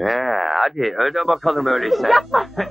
Ee, hadi öde bakalım öyleyse.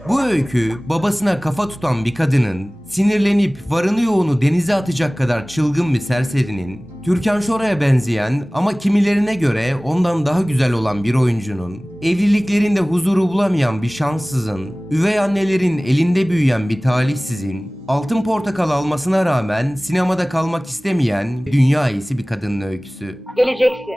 Bu öykü babasına kafa tutan bir kadının, sinirlenip varını yoğunu denize atacak kadar çılgın bir serserinin, Türkan Şoray'a benzeyen ama kimilerine göre ondan daha güzel olan bir oyuncunun, evliliklerinde huzuru bulamayan bir şanssızın, üvey annelerin elinde büyüyen bir talihsizin, altın portakal almasına rağmen sinemada kalmak istemeyen dünya iyisi bir kadının öyküsü. Geleceksin.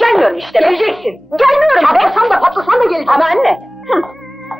Gelmiyorum işte. Geleceksin. Gelmiyorum. Çarpılsan da patlasan da geleceksin. Ama anne.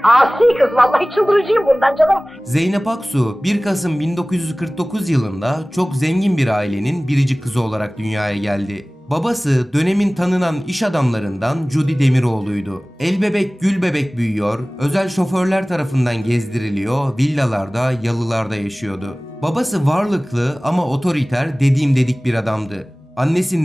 Asi kız vallahi çıldırıcıyım bundan canım. Zeynep Aksu 1 Kasım 1949 yılında çok zengin bir ailenin biricik kızı olarak dünyaya geldi. Babası dönemin tanınan iş adamlarından Judy Demiroğlu'ydu. El bebek gül bebek büyüyor, özel şoförler tarafından gezdiriliyor, villalarda, yalılarda yaşıyordu. Babası varlıklı ama otoriter dediğim dedik bir adamdı. Annesi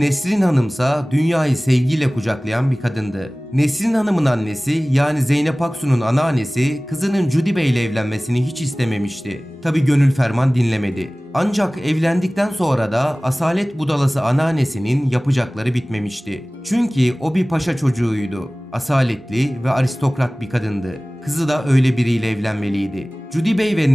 Nesrin Hanımsa dünyayı sevgiyle kucaklayan bir kadındı. Nesrin Hanım'ın annesi yani Zeynep Aksu'nun anneannesi kızının Judy Bey ile evlenmesini hiç istememişti. Tabi gönül ferman dinlemedi. Ancak evlendikten sonra da asalet budalası anneannesinin yapacakları bitmemişti. Çünkü o bir paşa çocuğuydu. Asaletli ve aristokrat bir kadındı. Kızı da öyle biriyle evlenmeliydi. Judy Bey ve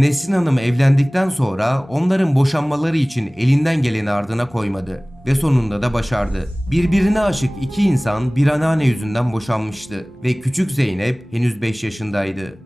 Nesrin Hanım evlendikten sonra onların boşanmaları için elinden geleni ardına koymadı ve sonunda da başardı. Birbirine aşık iki insan bir anneanne yüzünden boşanmıştı ve küçük Zeynep henüz 5 yaşındaydı.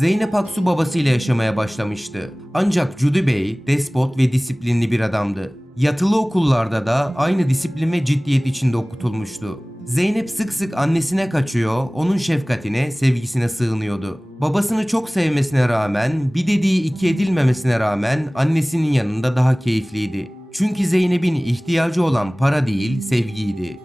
Zeynep Aksu babasıyla yaşamaya başlamıştı. Ancak Judy Bey despot ve disiplinli bir adamdı. Yatılı okullarda da aynı disiplin ve ciddiyet içinde okutulmuştu. Zeynep sık sık annesine kaçıyor, onun şefkatine, sevgisine sığınıyordu. Babasını çok sevmesine rağmen, bir dediği iki edilmemesine rağmen annesinin yanında daha keyifliydi. Çünkü Zeynep'in ihtiyacı olan para değil, sevgiydi.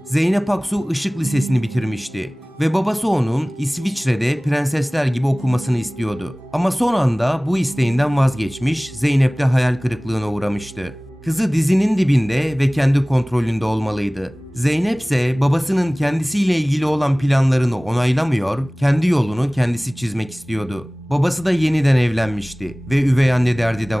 Zeynep Aksu Işık Lisesi'ni bitirmişti ve babası onun İsviçre'de prensesler gibi okumasını istiyordu. Ama son anda bu isteğinden vazgeçmiş, Zeynep de hayal kırıklığına uğramıştı. Kızı dizinin dibinde ve kendi kontrolünde olmalıydı. Zeynep ise babasının kendisiyle ilgili olan planlarını onaylamıyor, kendi yolunu kendisi çizmek istiyordu. Babası da yeniden evlenmişti ve üvey anne derdi de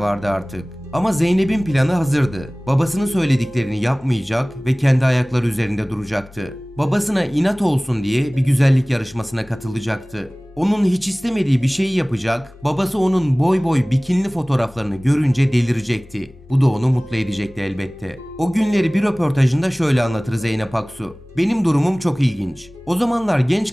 vardı artık. Ama Zeynep'in planı hazırdı. Babasının söylediklerini yapmayacak ve kendi ayakları üzerinde duracaktı. Babasına inat olsun diye bir güzellik yarışmasına katılacaktı. Onun hiç istemediği bir şeyi yapacak, babası onun boy boy bikinli fotoğraflarını görünce delirecekti. Bu da onu mutlu edecekti elbette. O günleri bir röportajında şöyle anlatır Zeynep Aksu. Benim durumum çok ilginç. O zamanlar genç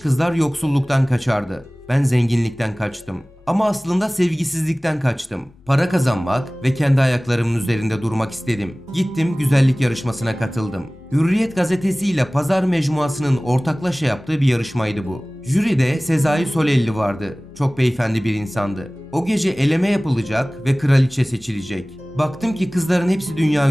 kızlar yoksulluktan kaçardı. Ben zenginlikten kaçtım. Ama aslında sevgisizlikten kaçtım. Para kazanmak ve kendi ayaklarımın üzerinde durmak istedim. Gittim güzellik yarışmasına katıldım. Hürriyet gazetesi ile Pazar Mecmuası'nın ortaklaşa yaptığı bir yarışmaydı bu. Jüride Sezai Solelli vardı. Çok beyefendi bir insandı. O gece eleme yapılacak ve kraliçe seçilecek. Baktım ki kızların hepsi dünya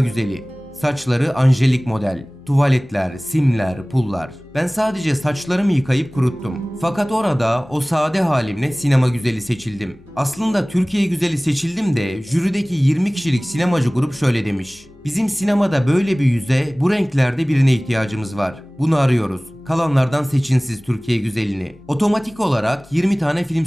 güzeli. Saçları anjelik model. Tuvaletler, simler, pullar. Ben sadece saçlarımı yıkayıp kuruttum. Fakat orada o sade halimle sinema güzeli seçildim. Aslında Türkiye güzeli seçildim de jürideki 20 kişilik sinemacı grup şöyle demiş. Bizim sinemada böyle bir yüze, bu renklerde birine ihtiyacımız var. Bunu arıyoruz. Kalanlardan seçin siz Türkiye güzelini. Otomatik olarak 20 tane film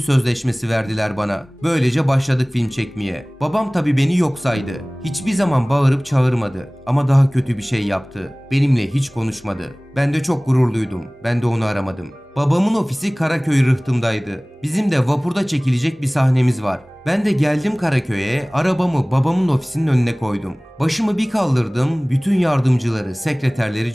sözleşmesi verdiler bana. Böylece başladık film çekmeye. Babam tabi beni yok saydı. Hiçbir zaman bağırıp çağırmadı. Ama daha kötü bir şey yaptı. Benimle hiç konuşmadı. Ben de çok gururluydum. Ben de onu aramadım. Babamın ofisi Karaköy rıhtımdaydı. Bizim de vapurda çekilecek bir sahnemiz var. Ben de geldim Karaköy'e, arabamı babamın ofisinin önüne koydum. Başımı bir kaldırdım, bütün yardımcıları, sekreterleri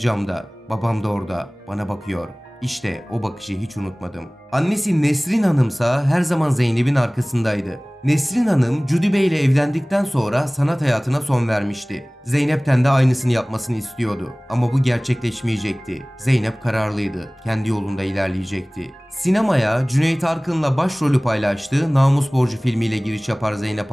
camda. Babam da orada, bana bakıyor. İşte o bakışı hiç unutmadım. Annesi Nesrin Hanımsa her zaman Zeynep'in arkasındaydı. Nesrin Hanım Judy Bey ile evlendikten sonra sanat hayatına son vermişti. Zeynep'ten de aynısını yapmasını istiyordu. Ama bu gerçekleşmeyecekti. Zeynep kararlıydı. Kendi yolunda ilerleyecekti. Sinemaya Cüneyt Arkın'la başrolü paylaştığı Namus Borcu filmiyle giriş yapar Zeynep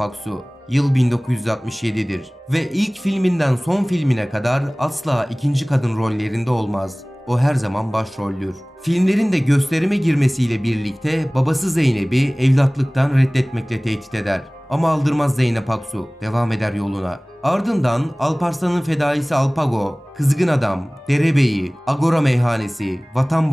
Aksu. Yıl 1967'dir ve ilk filminden son filmine kadar asla ikinci kadın rollerinde olmaz. O her zaman başroldür. Filmlerin de gösterime girmesiyle birlikte babası Zeynep'i evlatlıktan reddetmekle tehdit eder. Ama aldırmaz Zeynep Aksu, devam eder yoluna. Ardından Alparslan'ın fedaisi Alpago, Kızgın Adam, Derebeyi, Agora Meyhanesi, Vatan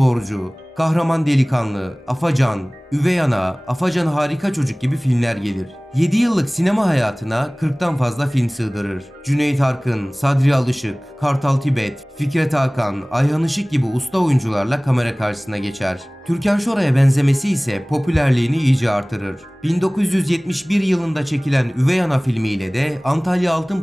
Borcu, Kahraman Delikanlı, Afacan, Üvey Ana, Afacan Harika Çocuk gibi filmler gelir. 7 yıllık sinema hayatına 40'tan fazla film sığdırır. Cüneyt Arkın, Sadri Alışık, Kartal Tibet, Fikret Hakan, Ayhan Işık gibi usta oyuncularla kamera karşısına geçer. Türkan Şoray'a benzemesi ise popülerliğini iyice artırır. 1971 yılında çekilen Üvey Ana filmiyle de Antalya Altın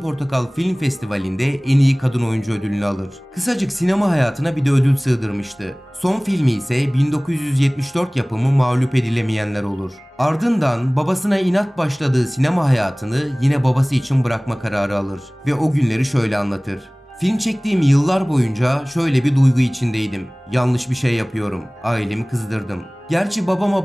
Portakal Film Festivali'nde en iyi kadın oyuncu ödülünü alır. Kısacık sinema hayatına bir de ödül sığdırmıştı. Son filmi ise 1974 yapımı Mağlup Edilemeyenler olur. Ardından babasına inat başladığı sinema hayatını yine babası için bırakma kararı alır ve o günleri şöyle anlatır. Film çektiğim yıllar boyunca şöyle bir duygu içindeydim. Yanlış bir şey yapıyorum. Ailemi kızdırdım. Gerçi babama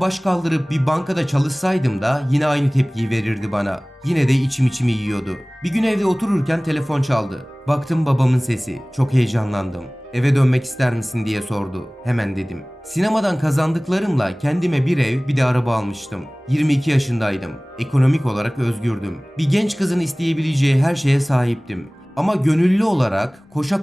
baş kaldırıp bir bankada çalışsaydım da yine aynı tepkiyi verirdi bana. Yine de içim içimi yiyordu. Bir gün evde otururken telefon çaldı. Baktım babamın sesi. Çok heyecanlandım. Eve dönmek ister misin diye sordu. Hemen dedim. Sinemadan kazandıklarımla kendime bir ev bir de araba almıştım. 22 yaşındaydım. Ekonomik olarak özgürdüm. Bir genç kızın isteyebileceği her şeye sahiptim. Ama gönüllü olarak koşa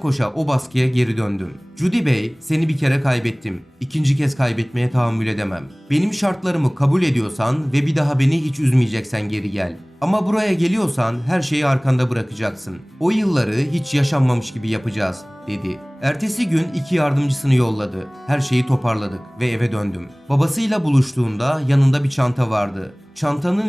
koşa o baskıya geri döndüm. Judy Bey, seni bir kere kaybettim. İkinci kez kaybetmeye tahammül edemem. Benim şartlarımı kabul ediyorsan ve bir daha beni hiç üzmeyeceksen geri gel. Ama buraya geliyorsan her şeyi arkanda bırakacaksın. O yılları hiç yaşanmamış gibi yapacağız, dedi. Ertesi gün iki yardımcısını yolladı. Her şeyi toparladık ve eve döndüm. Babasıyla buluştuğunda yanında bir çanta vardı. Çantanın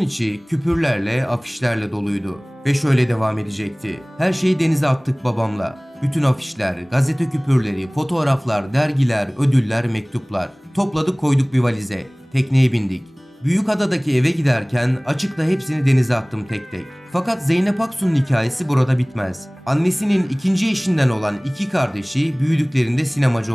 içi küpürlerle, afişlerle doluydu. Ve şöyle devam edecekti. Her şeyi denize attık babamla. Bütün afişler, gazete küpürleri, fotoğraflar, dergiler, ödüller, mektuplar. Topladık koyduk bir valize. Tekneye bindik. Büyükada'daki eve giderken açıkta hepsini denize attım tek tek. Fakat Zeynep Aksu'nun hikayesi burada bitmez. Annesinin ikinci eşinden olan iki kardeşi büyüdüklerinde sinemacı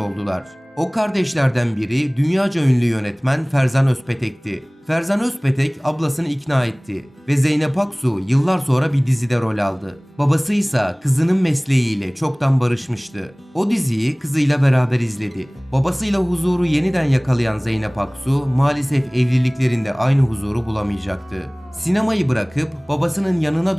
oldular. O kardeşlerden biri dünyaca ünlü yönetmen Ferzan Özpetek'ti. Ferzan Özpetek ablasını ikna etti ve Zeynep Aksu yıllar sonra bir dizide rol aldı. Babası ise kızının mesleğiyle çoktan barışmıştı. O diziyi kızıyla beraber izledi. Babasıyla huzuru yeniden yakalayan Zeynep Aksu maalesef evliliklerinde aynı huzuru bulamayacaktı. Sinemayı bırakıp babasının yanına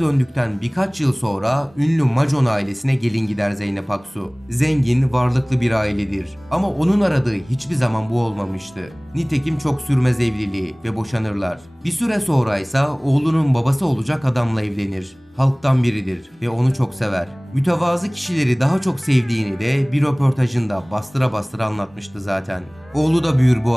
döndükten birkaç yıl sonra ünlü Macon ailesine gelin gider Zeynep Aksu. Zengin, varlıklı bir ailedir. Ama onun aradığı hiçbir zaman bu olmamıştı. Nitekim çok sürmez evliliği ve boşanırlar. Bir süre sonra ise oğlunun babası olacak adamla evlenir. Halktan biridir ve onu çok sever. Mütevazı kişileri daha çok sevdiğini de bir röportajında bastıra bastıra anlatmıştı zaten. Oğlu da büyür bu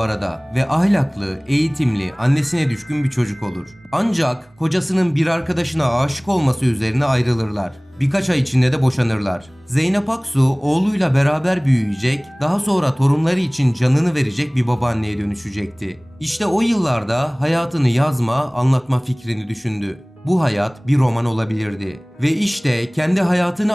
arada ve ahlaklı, eğitimli, annesine düşkün bir çocuk olur. Ancak kocasının bir arkadaşına aşık olması üzerine ayrılırlar. Birkaç ay içinde de boşanırlar. Zeynep Aksu oğluyla beraber büyüyecek, daha sonra torunları için canını verecek bir babaanneye dönüşecekti. İşte o yıllarda hayatını yazma, anlatma fikrini düşündü. Bu hayat bir roman olabilirdi. Ve işte kendi hayatını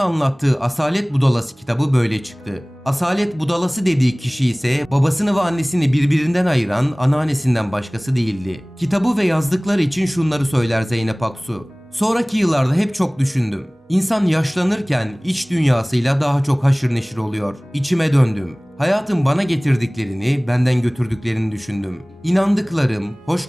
anlattığı Asalet Budalası kitabı böyle çıktı. Asalet Budalası dediği kişi ise babasını ve annesini birbirinden ayıran anneannesinden başkası değildi. Kitabı ve yazdıkları için şunları söyler Zeynep Aksu. Sonraki yıllarda hep çok düşündüm. İnsan yaşlanırken iç dünyasıyla daha çok haşır neşir oluyor. İçime döndüm. Hayatın bana getirdiklerini, benden götürdüklerini düşündüm. İnandıklarım, hoş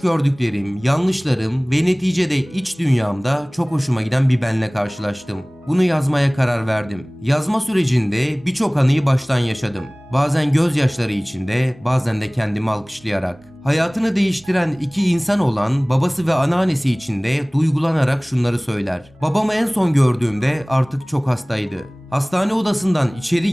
gördüklerim, yanlışlarım ve neticede iç dünyamda çok hoşuma giden bir benle karşılaştım. Bunu yazmaya karar verdim. Yazma sürecinde birçok anıyı baştan yaşadım. Bazen gözyaşları içinde, bazen de kendimi alkışlayarak. Hayatını değiştiren iki insan olan babası ve anneannesi için de duygulanarak şunları söyler. Babamı en son gördüğümde artık çok hastaydı. Hastane odasından içeri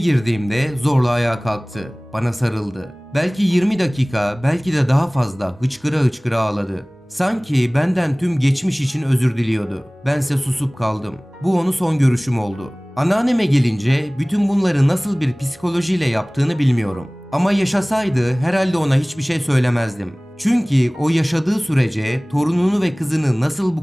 girdiğimde zorla ayağa kalktı. Bana sarıldı. Belki 20 dakika, belki de daha fazla hıçkıra hıçkıra ağladı. Sanki benden tüm geçmiş için özür diliyordu. Bense susup kaldım. Bu onu son görüşüm oldu. Anneanneme gelince bütün bunları nasıl bir psikolojiyle yaptığını bilmiyorum. Ama yaşasaydı herhalde ona hiçbir şey söylemezdim. Çünkü o yaşadığı sürece torununu ve kızını nasıl bu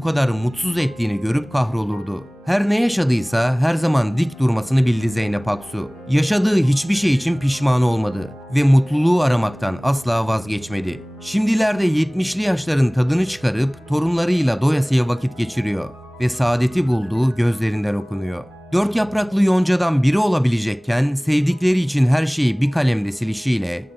kadar mutsuz ettiğini görüp kahrolurdu. Her ne yaşadıysa her zaman dik durmasını bildi Zeynep Aksu. Yaşadığı hiçbir şey için pişman olmadı ve mutluluğu aramaktan asla vazgeçmedi. Şimdilerde 70'li yaşların tadını çıkarıp torunlarıyla doyasıya vakit geçiriyor ve saadeti bulduğu gözlerinden okunuyor. Dört yapraklı yoncadan biri olabilecekken sevdikleri için her şeyi bir kalemde silişiyle,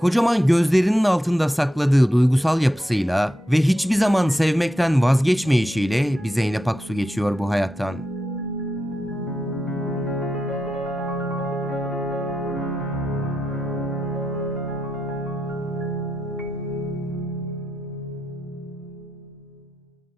kocaman gözlerinin altında sakladığı duygusal yapısıyla ve hiçbir zaman sevmekten vazgeçmeyişiyle bir Zeynep Aksu geçiyor bu hayattan.